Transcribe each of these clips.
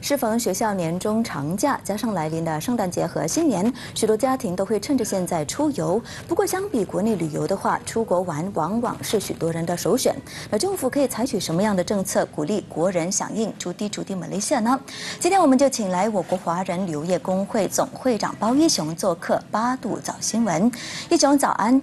适逢学校年终长假，加上来临的圣诞节和新年，许多家庭都会趁着现在出游。不过，相比国内旅游的话，出国玩往往是许多人的首选。那政府可以采取什么样的政策鼓励国人响应“出地出地马来西亚”呢？今天我们就请来我国华人旅游业工会总会长包一雄做客八度早新闻。一雄早安。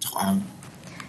早安。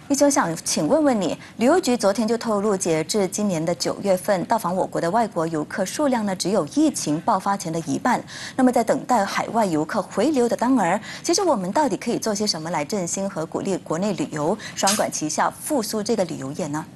一休想请问问你，旅游局昨天就透露，截至今年的九月份，到访我国的外国游客数量呢，只有疫情爆发前的一半。那么在等待海外游客回流的当儿，其实我们到底可以做些什么来振兴和鼓励国内旅游双管齐下复苏这个旅游业呢？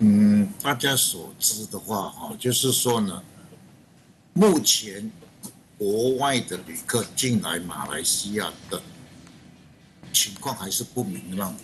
嗯，大家所知的话，哈，就是说呢，目前国外的旅客进来马来西亚的情况还是不明朗。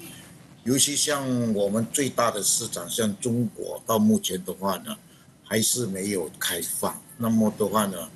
尤其像我们最大的市场，像中国，到目前的话呢，还是没有开放。那么的话呢，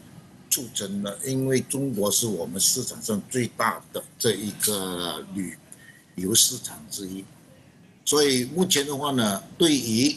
促成了，因为中国是我们市场上最大的这一个旅游市场之一，所以目前的话呢，对于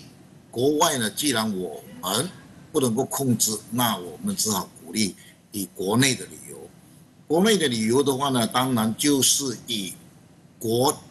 国外呢，既然我们不能够控制，那我们只好鼓励以国内的旅游。国内的旅游的话呢，当然就是以国。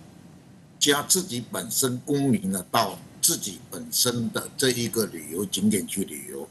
家自己本身公民呢，到自己本身的这一个旅游景点去旅游。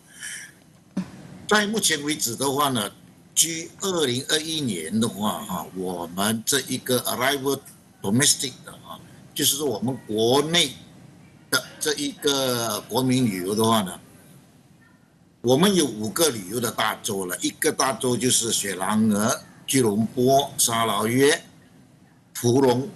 在目前为止的话呢，据二零二一年的话啊，我们这一个 arrival domestic 的啊，就是说我们国内的这一个国民旅游的话呢，我们有五个旅游的大洲了，一个大洲就是雪兰莪、吉隆坡、沙劳越、芙蓉。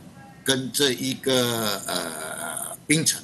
跟这一个呃冰城，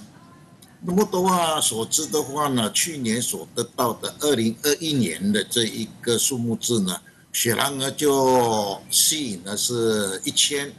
那么的话所知的话呢，去年所得到的二零二一年的这一个数目字呢，雪兰莪就吸引了是一千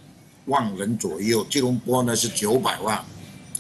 万人左右，吉隆坡呢是九百万，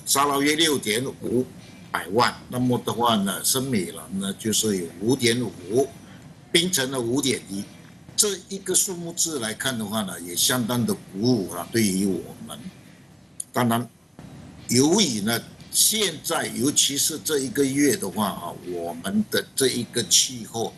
沙捞越六点五百万，那么的话呢，森美兰呢就是有五点五，冰城的五点一。这一个数目字来看的话呢，也相当的鼓舞啊，对于我们。当然，由于呢，现在尤其是这一个月的话啊，我们的这一个气候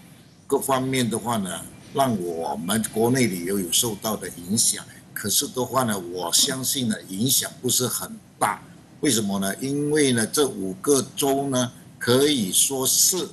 各方面的话呢，让我们国内旅游有受到的影响。可是的话呢，我相信呢，影响不是很大。为什么呢？因为呢，这五个州呢，可以说是。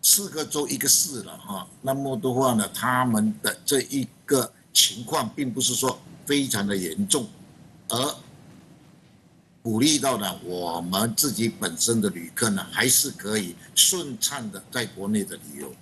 四个州一个市了哈，那么的话呢，他们的这一个情况并不是说非常的严重，而鼓励到呢我们自己本身的旅客呢，还是可以顺畅的在国内的旅游。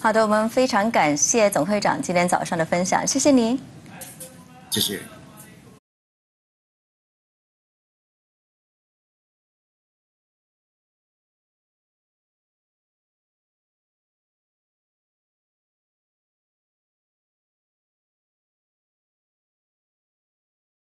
好的，我们非常感谢总会长今天早上的分享，谢谢您。谢谢。